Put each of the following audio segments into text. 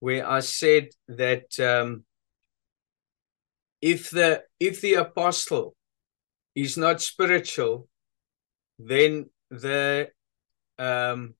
where I said that um, if the if the apostle is not spiritual, then the um,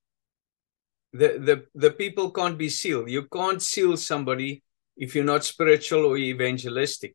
the the the people can't be sealed. You can't seal somebody if you're not spiritual or evangelistic.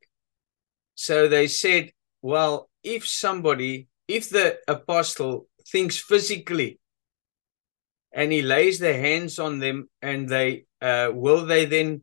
So they said, well, if somebody, if the apostle thinks physically and he lays the hands on them and they uh, will they then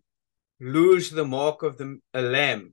lose the mark of the lamb?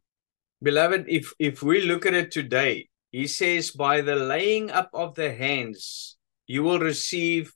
Beloved if if we look at it today he says by the laying up of the hands you will receive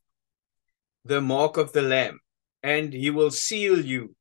the mark of the lamb and he will seal you.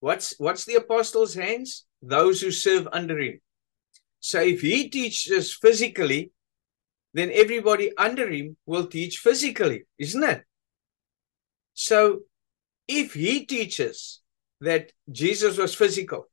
What's what's the apostles hands? Those who serve under him. So if he teaches physically then everybody under him will teach physically isn't it? So if he teaches that Jesus was physical,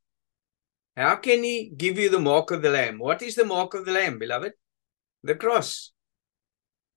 how can he give you the mark of the Lamb? What is the mark of the Lamb, beloved? The cross.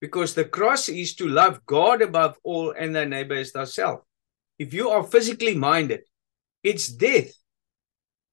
Because the cross is to love God above all and thy neighbor as thyself. If you are physically minded, it's death.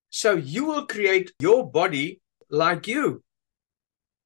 So you will create your body like you.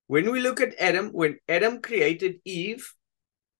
When we look at Adam, when Adam created Eve,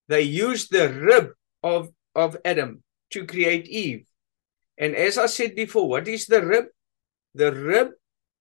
they used the rib of of Adam to create Eve. And as I said before, what is the rib? The rib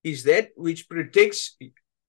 is that which protects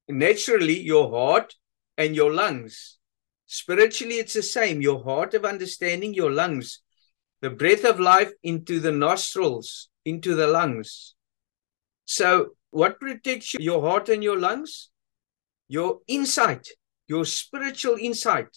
naturally your heart and your lungs. Spiritually, it's the same. Your heart of understanding, your lungs, the breath of life into the nostrils, into the lungs. So, what protects your heart and your lungs? Your insight, your spiritual insight.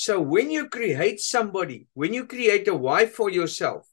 So when you create somebody, when you create a wife for yourself,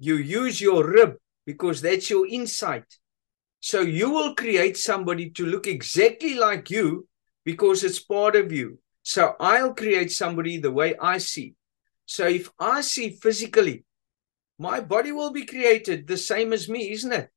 you use your rib because that's your insight. So you will create somebody to look exactly like you because it's part of you. So I'll create somebody the way I see. So if I see physically, my body will be created the same as me, isn't it?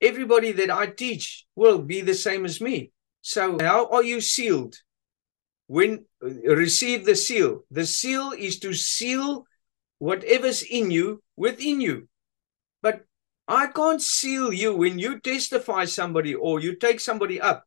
Everybody that I teach will be the same as me. So how are you sealed? when receive the seal. The seal is to seal whatever's in you within you. But I can't seal you when you testify somebody or you take somebody up.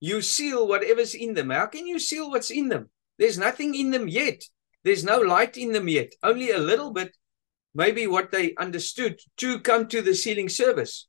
You seal whatever's in them. How can you seal what's in them? There's nothing in them yet. There's no light in them yet. Only a little bit, maybe what they understood to come to the sealing service.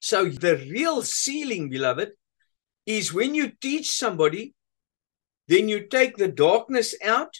So the real sealing, beloved, is when you teach somebody then you take the darkness out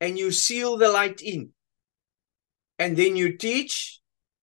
and you seal the light in. And then you teach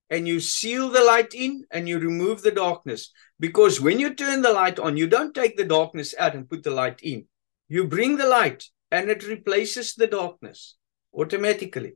and you seal the light in and you remove the darkness. Because when you turn the light on, you don't take the darkness out and put the light in. You bring the light and it replaces the darkness automatically.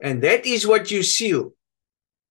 And that is what you seal.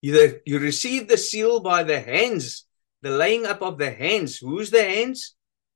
You, you receive the seal by the hands, the laying up of the hands. Who's the hands?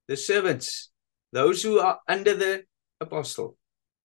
The servants those who are under the apostle,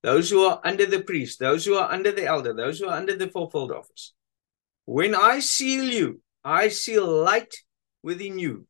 those who are under the priest, those who are under the elder, those who are under the fourfold office. When I seal you, I seal light within you.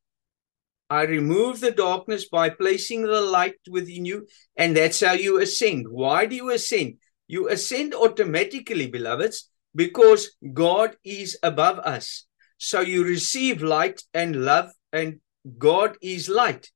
I remove the darkness by placing the light within you, and that's how you ascend. Why do you ascend? You ascend automatically, beloveds, because God is above us. So you receive light and love, and God is light.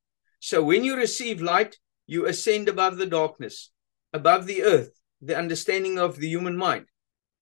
So when you receive light, you ascend above the darkness, above the earth, the understanding of the human mind.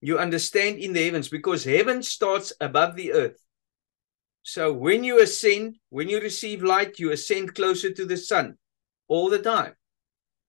You understand in the heavens because heaven starts above the earth. So when you ascend, when you receive light, you ascend closer to the sun all the time.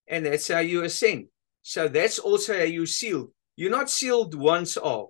And that's how you ascend. So that's also how you seal. You're not sealed once off.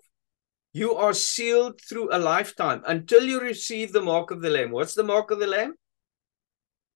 You are sealed through a lifetime until you receive the mark of the Lamb. What's the mark of the Lamb?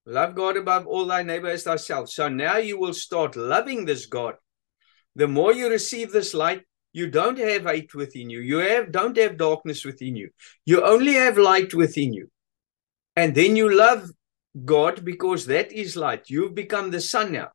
Love God above all thy neighbor as thyself. So now you will start loving this God. The more you receive this light, you don't have hate within you. You have don't have darkness within you. You only have light within you. And then you love God because that is light. You've become the son now.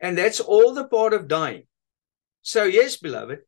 And that's all the part of dying. So, yes, beloved,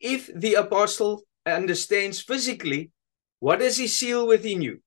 if the apostle understands physically, what does he seal within you?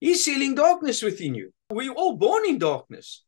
He's sealing darkness within you. We're all born in darkness.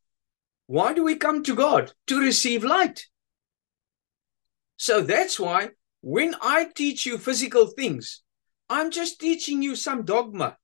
Why do we come to God? To receive light. So that's why when I teach you physical things, I'm just teaching you some dogma.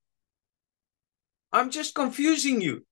I'm just confusing you.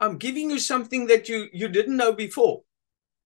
I'm giving you something that you, you didn't know before.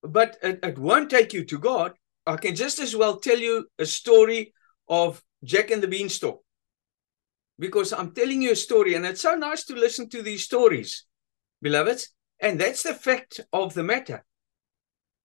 But it, it won't take you to God. I can just as well tell you a story of Jack and the Beanstalk. Because I'm telling you a story, and it's so nice to listen to these stories, beloveds. And that's the fact of the matter.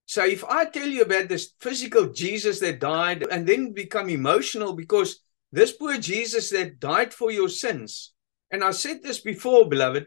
So if I tell you about this physical Jesus that died and then become emotional because this poor Jesus that died for your sins, and I said this before, beloved,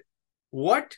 what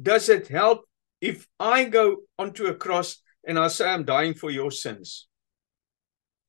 does it help if I go onto a cross and I say I'm dying for your sins?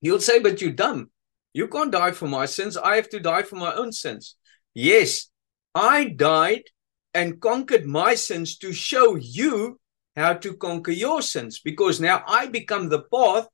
You'll say, but you're dumb. You can't die for my sins. I have to die for my own sins. Yes, I died and conquered my sins to show you how to conquer your sins because now I become the path,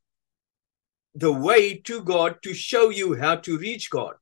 the way to God to show you how to reach God.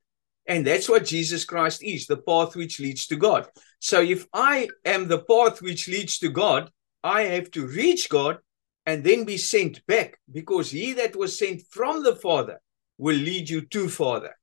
And that's what Jesus Christ is the path which leads to God. So if I am the path which leads to God, I have to reach God and then be sent back because he that was sent from the Father will lead you to Father.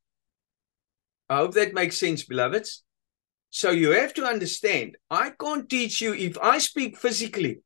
I hope that makes sense, beloveds. So you have to understand, I can't teach you if I speak physically.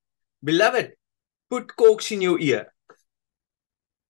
Beloved, put corks in your ear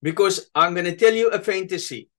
because I'm going to tell you a fantasy.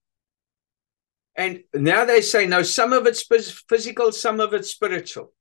And now they say, no, some of it's physical, some of it's spiritual.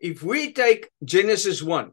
If we take Genesis 1,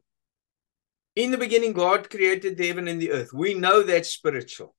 in the beginning, God created the heaven and the earth. We know that's spiritual.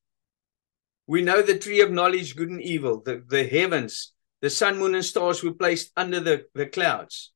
We know the tree of knowledge, good and evil, the, the heavens, the sun, moon, and stars were placed under the, the clouds.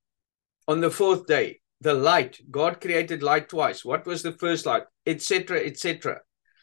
On the fourth day, the light, God created light twice. What was the first light? Etc., etc.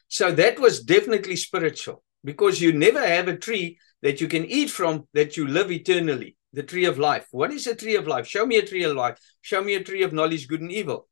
So that was definitely spiritual because you never have a tree that you can eat from that you live eternally. The tree of life. What is a tree of life? Show me a tree of life. Show me a tree of knowledge, good and evil.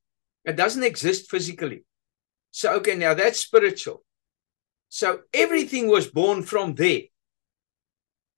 It doesn't exist physically. So, okay, now that's spiritual. So everything was born from there.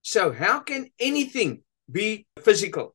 So how can anything be physical?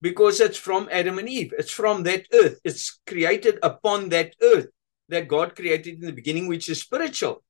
Because it's from Adam and Eve. It's from that earth. It's created upon that earth that God created in the beginning, which is spiritual.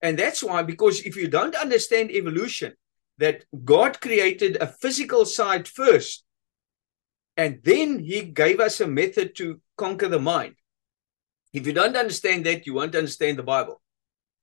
And that's why, because if you don't understand evolution, that God created a physical side first, and then he gave us a method to conquer the mind. If you don't understand that, you won't understand the Bible.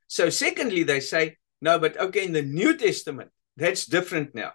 So, secondly, they say, no, but okay, in the New Testament, that's different now.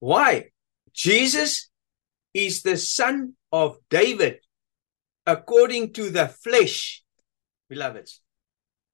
Why? Jesus is the son of David according to the flesh, beloveds.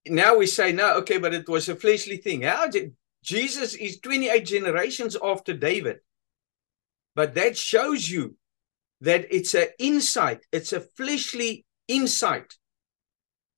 Now we say, no, okay, but it was a fleshly thing. How did Jesus is 28 generations after David? But that shows you that it's an insight, it's a fleshly insight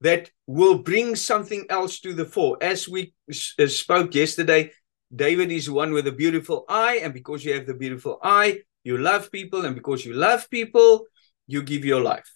that will bring something else to the fore. As we uh, spoke yesterday, David is one with a beautiful eye, and because you have the beautiful eye, you love people, and because you love people, you give your life.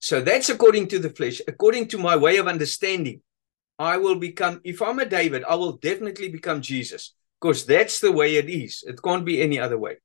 So that's according to the flesh. According to my way of understanding, I will become, if I'm a David, I will definitely become Jesus because that's the way it is. It can't be any other way.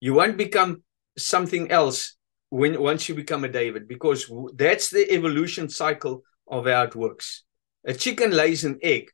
You won't become something else when once you become a David, because that's the evolution cycle of how it works. A chicken lays an egg,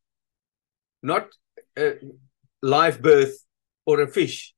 not a live birth or a fish.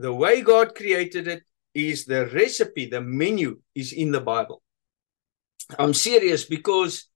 The way God created it is the recipe, the menu is in the Bible. I'm serious because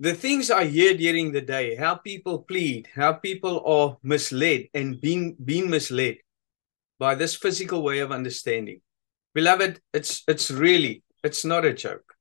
the things I hear during the day, how people plead, how people are misled and being being misled by this physical way of understanding. Beloved, it's it's really it's not a joke.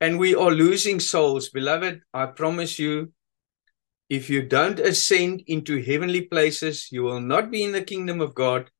And we are losing souls, beloved. I promise you, if you don't ascend into heavenly places, you will not be in the kingdom of God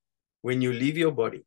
when you leave your body.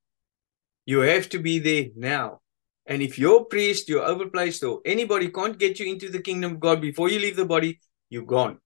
You have to be there now. And if your priest, your overplaced, or anybody can't get you into the kingdom of God before you leave the body, you're gone.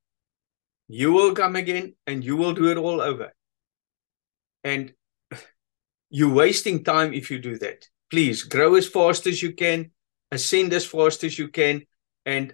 You will come again and you will do it all over. And you're wasting time if you do that. Please grow as fast as you can, ascend as fast as you can, and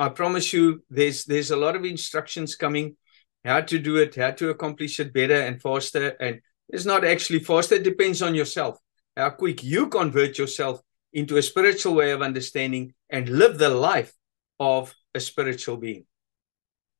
I promise you, there's there's a lot of instructions coming, how to do it, how to accomplish it better and faster. And it's not actually faster; it depends on yourself, how quick you convert yourself into a spiritual way of understanding and live the life of a spiritual being.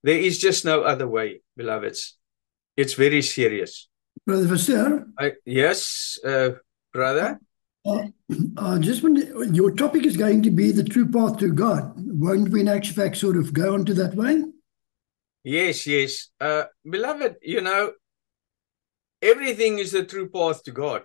There is just no other way, beloveds. It's very serious. Brother Verster, I, yes, uh, brother. uh, uh, just when your topic is going to be the true path to God, won't we in actual fact sort of go into that way? Yes, yes. Uh, beloved, you know, everything is the true path to God,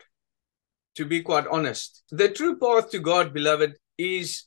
to be quite honest. The true path to God, beloved, is,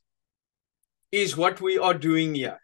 is what we are doing here.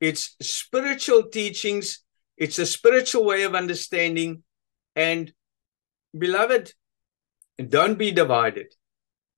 It's spiritual teachings, it's a spiritual way of understanding. And, beloved, don't be divided.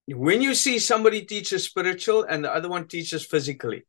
When you see somebody teaches spiritual and the other one teaches physically,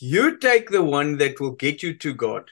you take the one that will get you to God.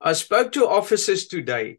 I spoke to officers today,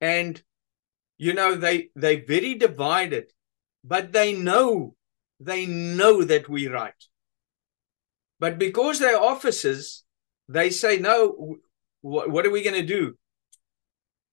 and you know they they very divided, but they know they know that we right. But because they're officers, they say no. What, what are we going to do?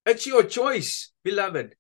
It's your choice, beloved.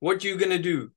What you're going to do,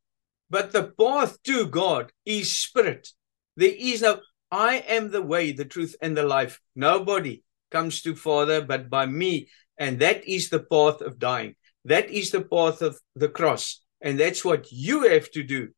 but the path to God is spirit. There is no I am the way, the truth, and the life. Nobody comes to Father but by me. And that is the path of dying. That is the path of the cross. And that's what you have to do.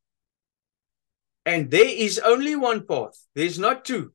And there is only one path, there's not two.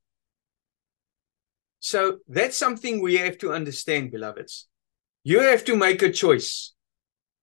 So that's something we have to understand, beloveds. You have to make a choice.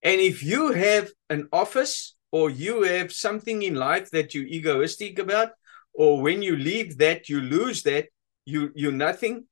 And if you have an office or you have something in life that you're egoistic about, or when you leave that, you lose that, you, you're nothing,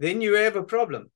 then you have a problem.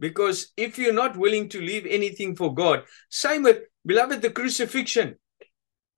Because if you're not willing to leave anything for God, same with, beloved, the crucifixion.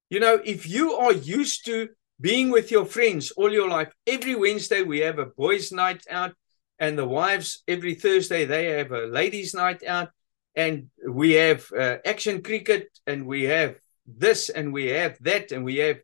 You know, if you are used to being with your friends all your life, every Wednesday we have a boys' night out, and the wives every Thursday they have a ladies' night out, and we have uh, action cricket, and we have this, and we have that, and we have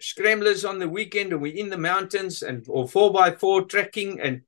scramblers on the weekend and we're in the mountains and or four by four trekking and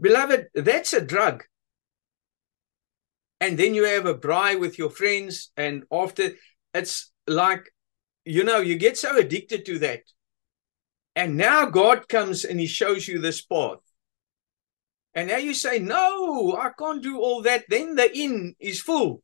beloved that's a drug. And then you have a braai with your friends and after it's like you know you get so addicted to that and now god comes and he shows you this path and now you say no i can't do all that then the inn is full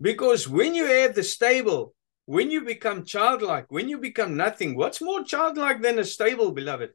because when you have the stable when you become childlike, when you become nothing, what's more childlike than a stable, beloved?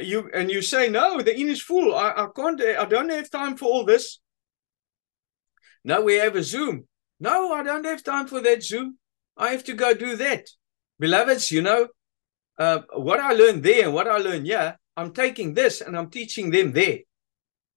You and you say, No, the inn is full. I, I can't, I don't have time for all this. Now we have a Zoom. No, I don't have time for that Zoom. I have to go do that. Beloveds, you know, uh, what I learned there and what I learned here, I'm taking this and I'm teaching them there.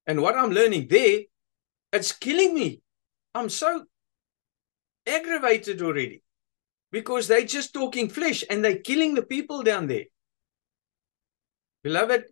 And what I'm learning there, it's killing me. I'm so aggravated already because they're just talking flesh and they're killing the people down there. Beloved,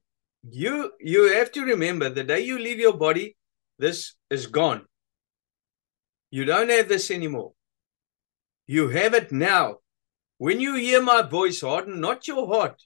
you you have to remember the day you leave your body, this is gone. You don't have this anymore. You have it now. When you hear my voice, harden not your heart.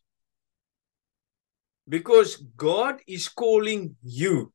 Because God is calling you.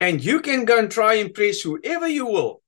And you can go and try and impress whoever you will.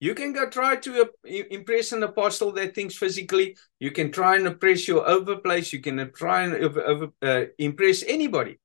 You can go try to impress an apostle that thinks physically. You can try and impress your overplace. You can try and over, over, uh, impress anybody.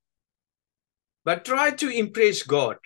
But try to impress God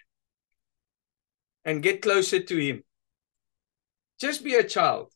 and get closer to Him. Just be a child.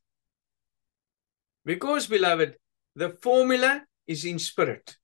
Because, beloved, the formula is in spirit.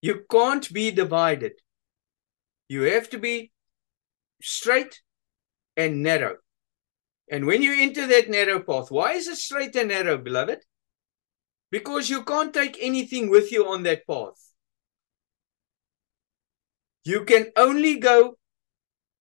You can't be divided. You have to be straight and narrow. And when you enter that narrow path, why is it straight and narrow, beloved? Because you can't take anything with you on that path. You can only go,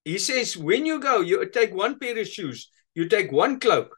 he says, when you go, you take one pair of shoes, you take one cloak.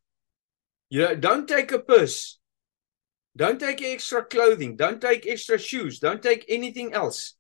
You don't take a purse. Don't take extra clothing. Don't take extra shoes. Don't take anything else.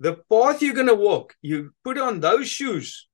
The path you're going to walk, you put on those shoes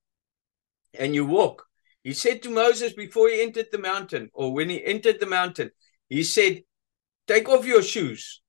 and you walk. He said to Moses before he entered the mountain, or when he entered the mountain, he said, Take off your shoes.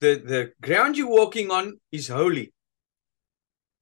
The, the ground you're walking on is holy.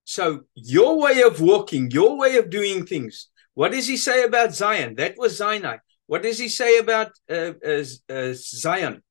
So, your way of walking, your way of doing things, what does he say about Zion? That was Sinai. What does he say about uh, uh, uh, Zion?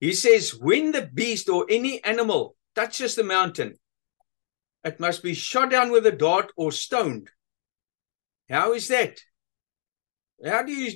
He says, when the beast or any animal touches the mountain, it must be shot down with a dart or stoned. How is that? How do you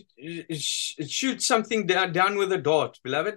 shoot something down, down with a dart, beloved?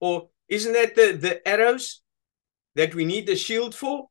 Or isn't that the, the arrows that we need the shield for?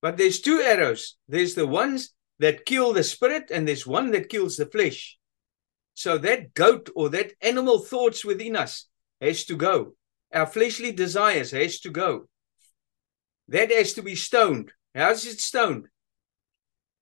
But there's two arrows. There's the ones that kill the spirit, and there's one that kills the flesh. So that goat or that animal thoughts within us has to go. Our fleshly desires has to go. That has to be stoned. How's it stoned?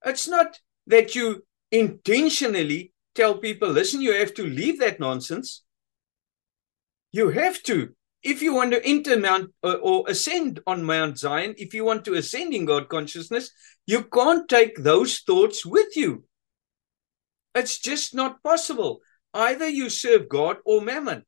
It's not that you intentionally tell people, listen, you have to leave that nonsense. You have to. If you want to enter Mount uh, or ascend on Mount Zion, if you want to ascend in God consciousness, you can't take those thoughts with you. It's just not possible. Either you serve God or mammon.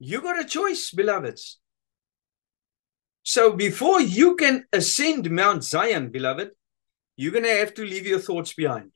You got a choice, beloveds. So before you can ascend Mount Zion, beloved, you're going to have to leave your thoughts behind.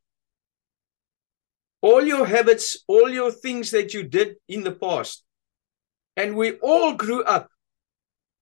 All your habits, all your things that you did in the past. And we all grew up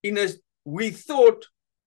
in a, we thought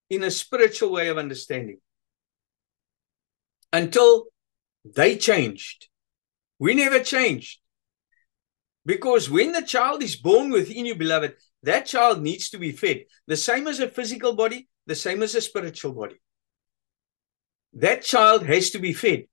in a spiritual way of understanding until they changed. We never changed. Because when the child is born within you, beloved, that child needs to be fed. The same as a physical body, the same as a spiritual body. That child has to be fed.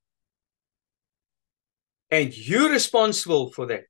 And you're responsible for that.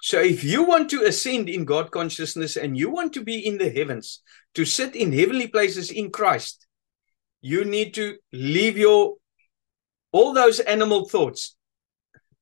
So if you want to ascend in God consciousness and you want to be in the heavens, to sit in heavenly places in Christ, you need to leave your all those animal thoughts.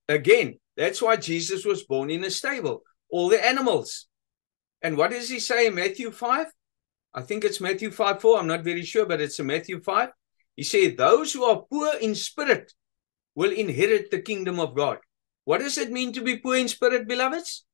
Again, that's why Jesus was born in a stable. All the animals, and what does he say in Matthew 5? I think it's Matthew 5 4. I'm not very sure, but it's a Matthew 5. He said, Those who are poor in spirit will inherit the kingdom of God. What does it mean to be poor in spirit, beloveds?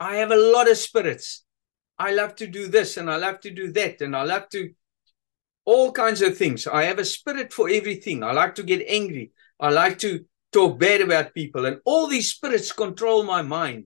I have a lot of spirits. I love to do this and I love to do that and I love to all kinds of things. I have a spirit for everything. I like to get angry. I like to talk bad about people. And all these spirits control my mind.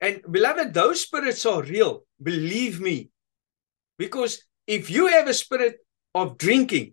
And beloved, those spirits are real. Believe me. Because if you have a spirit of drinking,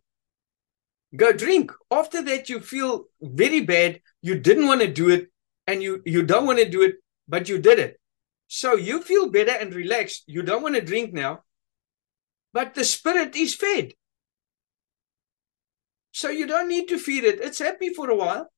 go drink. After that, you feel very bad. You didn't want to do it and you, you don't want to do it, but you did it. So you feel better and relaxed. You don't want to drink now, but the spirit is fed. So you don't need to feed it. It's happy for a while.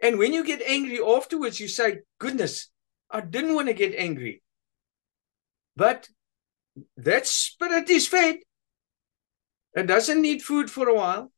And when you get angry afterwards, you say, Goodness, I didn't want to get angry. But that spirit is fed. It doesn't need food for a while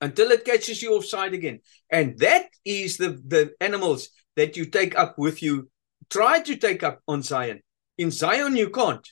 until it catches you offside again. And that is the, the animals that you take up with you. Try to take up on Zion. In Zion, you can't.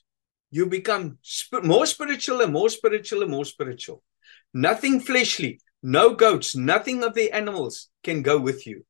You become sp more spiritual and more spiritual and more spiritual. Nothing fleshly, no goats, nothing of the animals can go with you.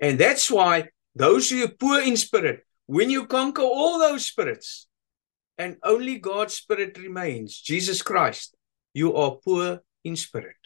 And that's why those who are poor in spirit, when you conquer all those spirits, and only God's spirit remains, Jesus Christ, you are poor in spirit.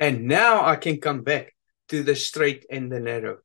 And now I can come back to the straight and the narrow.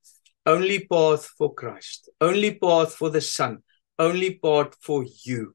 Only path for Christ, only path for the Son, only part for you.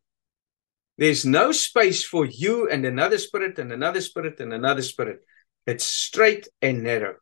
There's no space for you and another spirit and another spirit and another spirit. It's straight and narrow.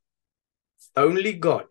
Only God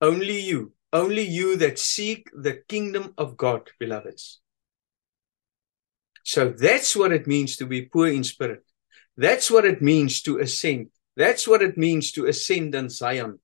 only you, only you that seek the kingdom of God, beloveds. So that's what it means to be poor in spirit. That's what it means to ascend. That's what it means to ascend in Zion.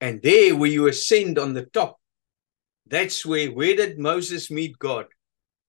And there where you ascend on the top, that's where, where did Moses meet God?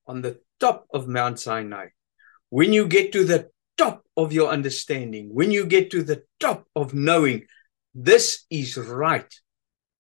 On the top of Mount Sinai. When you get to the top of your understanding, when you get to the top of knowing this is right.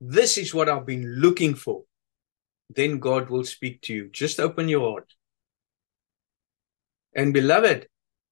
This is what I've been looking for. Then God will speak to you. Just open your heart. And beloved,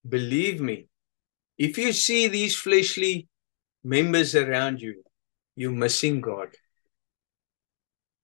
believe me, if you see these fleshly members around you, you're missing God.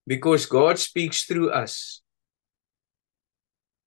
Because God speaks through us.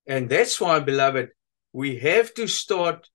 And that's why, beloved, we have to start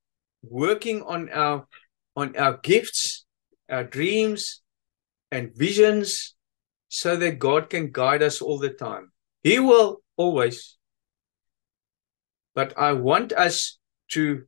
working on our on our gifts, our dreams and visions so that God can guide us all the time. He will always. But I want us to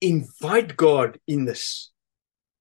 invite God in this.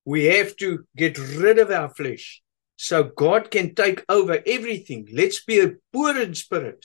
We have to get rid of our flesh so God can take over everything. Let's be a poor in spirit.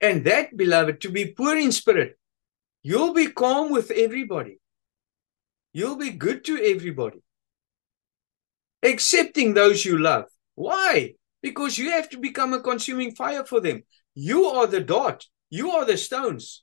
And that, beloved, to be poor in spirit, you'll be calm with everybody. You'll be good to everybody, accepting those you love. Why? Because you have to become a consuming fire for them. You are the dot, you are the stones.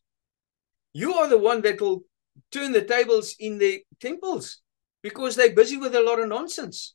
You are the one that will turn the tables in the temples because they're busy with a lot of nonsense.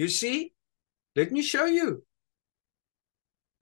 You see, let me show you.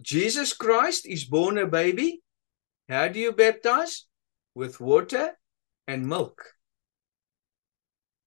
Jesus Christ is born a baby. How do you baptize? With water and milk.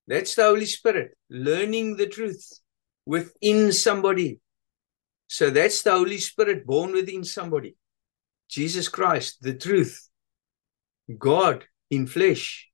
That's the Holy Spirit, learning the truth within somebody. So that's the Holy Spirit born within somebody. Jesus Christ, the truth. God in flesh.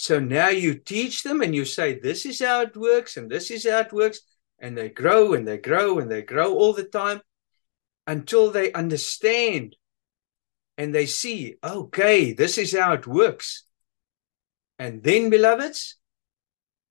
So now you teach them and you say, this is how it works and this is how it works. And they grow and they grow and they grow all the time until they understand and they see, okay, this is how it works. And then, beloveds,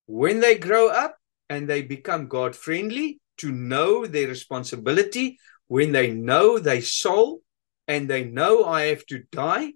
when they grow up and they become God friendly, to know their responsibility, when they know their soul and they know I have to die,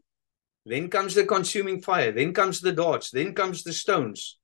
then comes the consuming fire, then comes the darts, then comes the stones.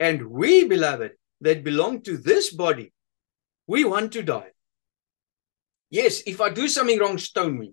And we, beloved, that belong to this body, we want to die. Yes, if I do something wrong, stone me.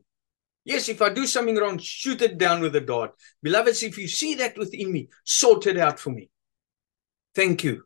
Yes, if I do something wrong, shoot it down with a dart. Beloveds, if you see that within me, sort it out for me. Thank you.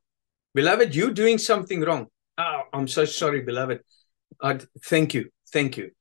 Beloved, You're doing something wrong. Oh, I'm so sorry, beloved. I'd, thank you. Thank you.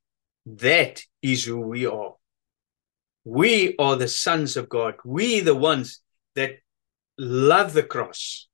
That is who we are. We are the sons of God. We the ones that love the cross.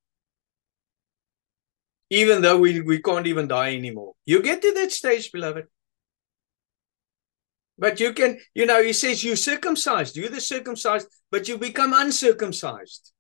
Even though we, we can't even die anymore. You get to that stage, beloved. But you can, you know, he says you circumcised, you're the circumcised, but you become uncircumcised.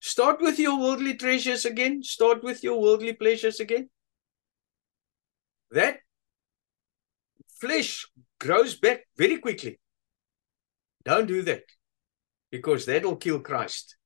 Start with your worldly treasures again. Start with your worldly pleasures again. That flesh grows back very quickly. Don't do that because that'll kill Christ.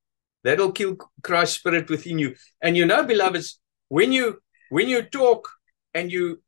That'll kill Christ's spirit within you. And you know, beloveds, when you when you talk and you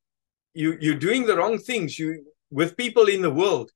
you you're doing the wrong things, you with people in the world,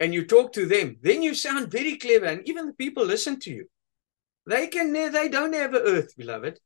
and you talk to them, then you sound very clever, and even the people listen to you. They can they don't have an earth, beloved.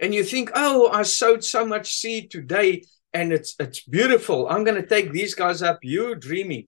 And you think, oh, I sowed so much seed today and it's it's beautiful. I'm gonna take these guys up. You're dreaming.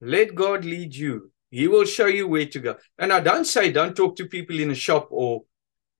Let God lead you. He will show you where to go. And I don't say don't talk to people in a shop or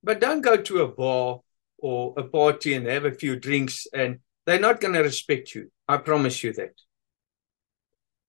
but don't go to a bar or a party and have a few drinks and they're not going to respect you. I promise you that.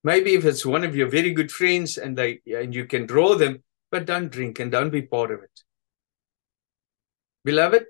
Maybe if it's one of your very good friends and they and you can draw them, but don't drink and don't be part of it. Beloved,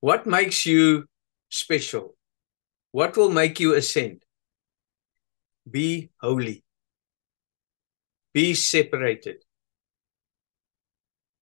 what makes you special? What will make you ascend? Be holy. Be separated.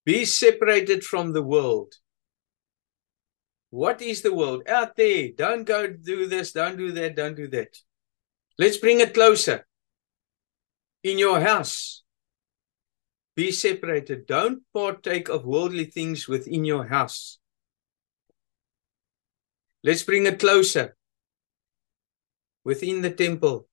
Be separated from the world. What is the world? Out there. Don't go do this, don't do that, don't do that. Let's bring it closer. In your house, be separated. Don't partake of worldly things within your house. Let's bring it closer. Within the temple,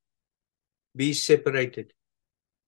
be separated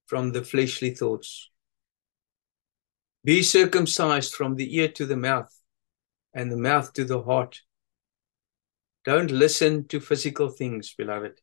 from the fleshly thoughts. Be circumcised from the ear to the mouth and the mouth to the heart. Don't listen to physical things, beloved,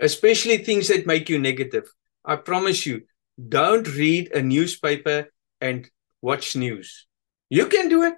especially things that make you negative. I promise you, don't read a newspaper and watch news. You can do it,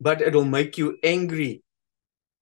but it'll make you angry.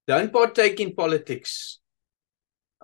Don't partake in politics.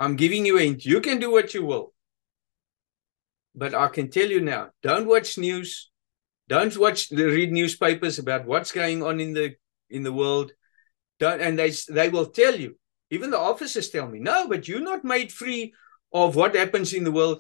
I'm giving you a hint. You can do what you will. But I can tell you now, don't watch news. Don't watch the read newspapers about what's going on in the in the world. Don't and they they will tell you. Even the officers tell me, no, but you're not made free of what happens in the world,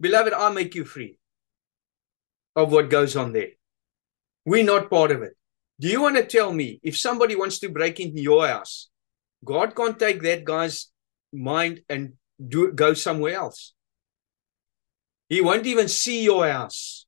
beloved, I'll make you free of what goes on there. We're not part of it. Do you want to tell me if somebody wants to break into your house, God can't take that guy's mind and do it, go somewhere else? He won't even see your house.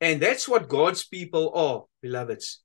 And that's what God's people are, beloveds.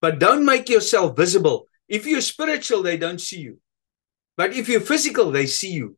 But don't make yourself visible. If you're spiritual, they don't see you. But if you're physical, they see you.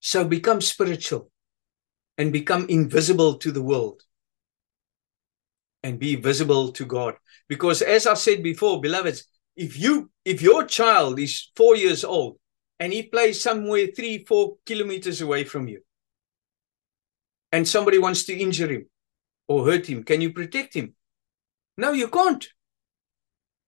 So become spiritual and become invisible to the world and be visible to God. Because as I said before, beloveds, if you if your child is four years old and he plays somewhere three, four kilometers away from you, and somebody wants to injure him or hurt him, can you protect him? No, you can't.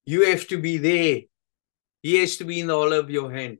You have to be there. He has to be in the hollow of your hand.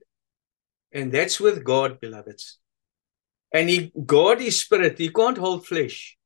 And that's with God, beloveds. And he, God is spirit. He can't hold flesh.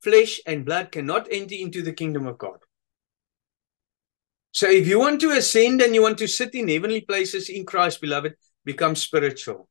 Flesh and blood cannot enter into the kingdom of God. So if you want to ascend and you want to sit in heavenly places in Christ, beloved, become spiritual.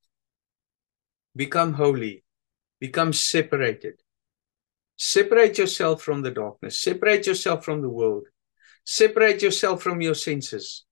Become holy. Become separated. Separate yourself from the darkness. Separate yourself from the world. Separate yourself from your senses.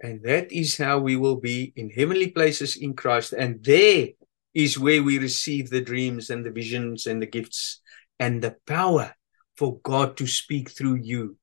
And that is how we will be in heavenly places in Christ. And there is where we receive the dreams and the visions and the gifts and the power for God to speak through you.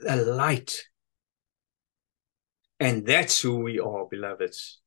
The light. And that's who we are, beloveds,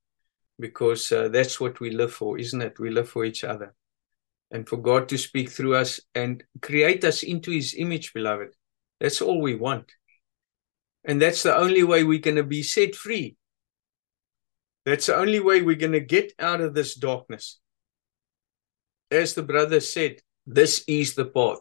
because uh, that's what we live for, isn't it? We live for each other and for God to speak through us and create us into his image, beloved. That's all we want. And that's the only way we're going to be set free. That's the only way we're going to get out of this darkness. As the brother said, this is the path.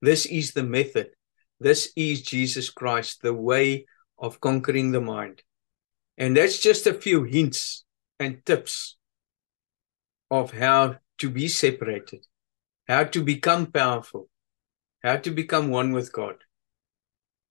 This is the method. This is Jesus Christ, the way of conquering the mind. And that's just a few hints and tips of how to be separated, how to become powerful, how to become one with God.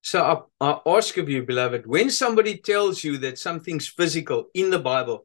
So I, I ask of you, beloved, when somebody tells you that something's physical in the Bible,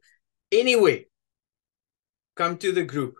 anywhere, come to the group,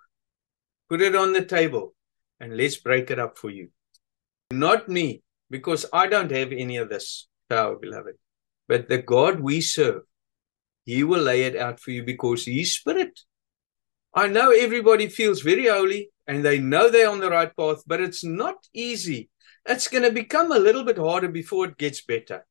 put it on the table, and let's break it up for you. Not me, because I don't have any of this power, beloved. But the God we serve, He will lay it out for you because He's Spirit. I know everybody feels very holy and they know they're on the right path, but it's not easy it's going to become a little bit harder before it gets better.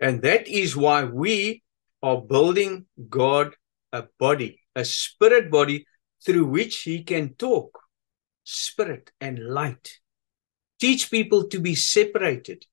And that is why we are building God a body, a spirit body through which he can talk, spirit and light. Teach people to be separated.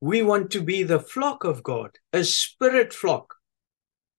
We want to be the flock of God, a spirit flock,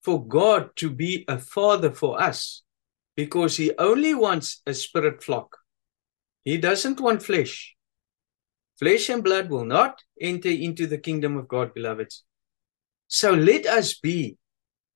for God to be a father for us, because he only wants a spirit flock. He doesn't want flesh. Flesh and blood will not enter into the kingdom of God, beloveds. So let us be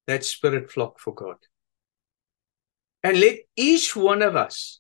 that spirit flock for God. And let each one of us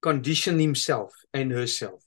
condition himself and herself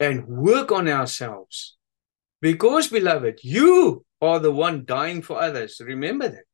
and work on ourselves. Because, beloved, you are the one dying for others. Remember that.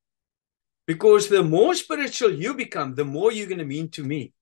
Because the more spiritual you become, the more you're going to mean to me.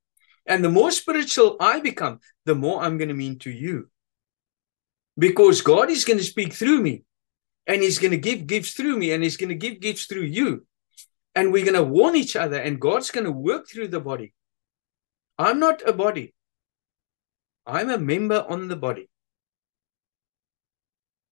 And the more spiritual I become, the more I'm going to mean to you. Because God is going to speak through me and He's going to give gifts through me and He's going to give gifts through you. And we're going to warn each other and God's going to work through the body. I'm not a body, I'm a member on the body.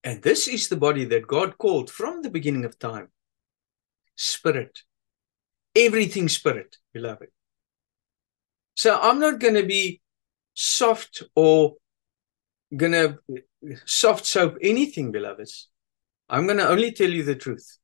And this is the body that God called from the beginning of time spirit. Everything spirit, beloved. So I'm not going to be soft or going to soft soap anything, beloveds. I'm going to only tell you the truth.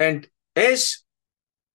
And as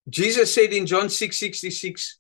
Jesus said in John 6 66,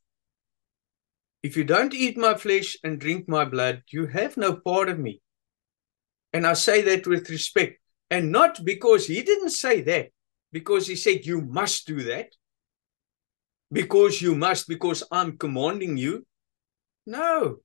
if you don't eat my flesh and drink my blood, you have no part of me. And I say that with respect. And not because he didn't say that, because he said you must do that because you must, because I'm commanding you. No.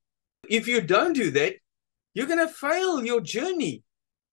If you don't do that, you're going to fail your journey.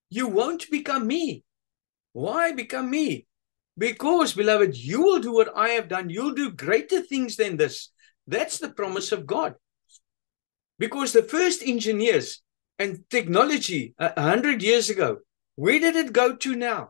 You won't become me. Why become me? Because, beloved, you will do what I have done. You'll do greater things than this. That's the promise of God. Because the first engineers and technology uh, a hundred years ago, where did it go to now?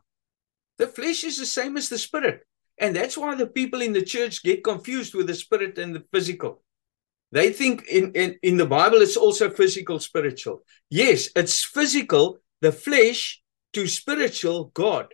The flesh is the same as the spirit. And that's why the people in the church get confused with the spirit and the physical. They think in, in, in the Bible it's also physical, spiritual. Yes, it's physical, the flesh to spiritual God.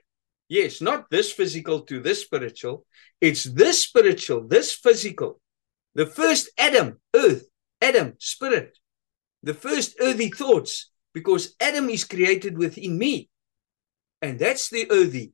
Yes, not this physical to this spiritual. It's this spiritual, this physical. The first Adam, earth, Adam, spirit. The first earthy thoughts, because Adam is created within me. And that's the earthy.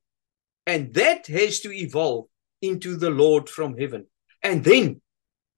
And that has to evolve into the Lord from heaven. And then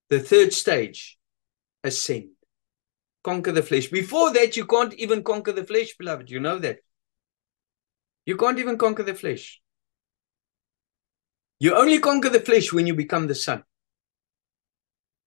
the third stage, ascend. Conquer the flesh. Before that, you can't even conquer the flesh, beloved. You know that. You can't even conquer the flesh. You only conquer the flesh when you become the son.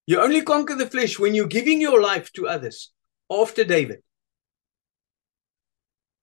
You only conquer the flesh when you're giving your life to others after David.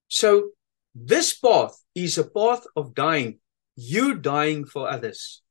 So, this path is a path of dying, you dying for others.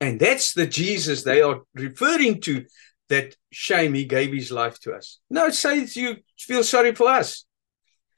And that's the Jesus they are referring to that shame he gave his life to us. No, it says you feel sorry for us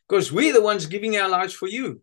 because we're the ones giving our lives for you.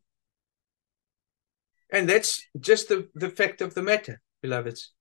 And that's just the, the fact of the matter, beloveds,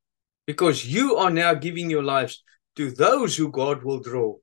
because you are now giving your lives to those who God will draw.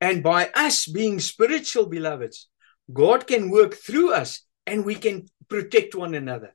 And by us being spiritual beloveds, God can work through us and we can protect one another.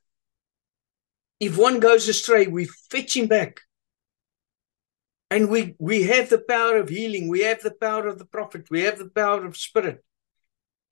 If one goes astray, we fetch him back. And we, we have the power of healing. We have the power of the prophet. We have the power of spirit.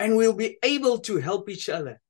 And we'll be able to help each other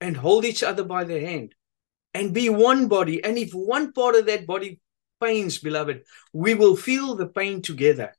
and hold each other by the hand and be one body. And if one part of that body pains, beloved, we will feel the pain together.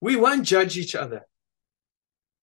We won't judge each other.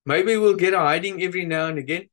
Maybe we'll get a hiding every now and again,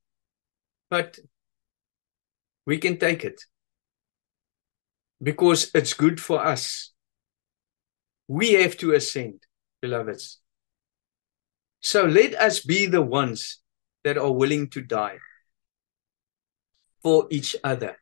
but we can take it because it's good for us. We have to ascend, beloveds. So let us be the ones that are willing to die for each other.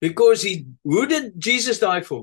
Because he, who did Jesus die for?